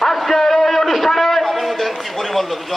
আজকের এই অনুষ্ঠানে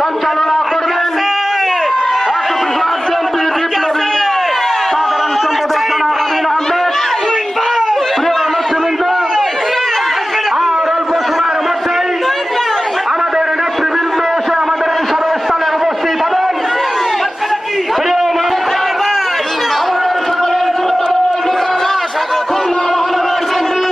সঞ্চালনা করবেন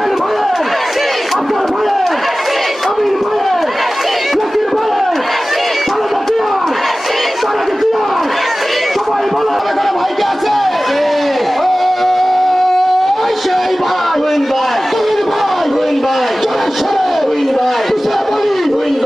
হুমায়ুন ভয়ে আব্দার ভয়ে আমির ভয়ে লতির ভয়ে খালেদা জিয়া তারেক জিয়া ভাইকে আছে।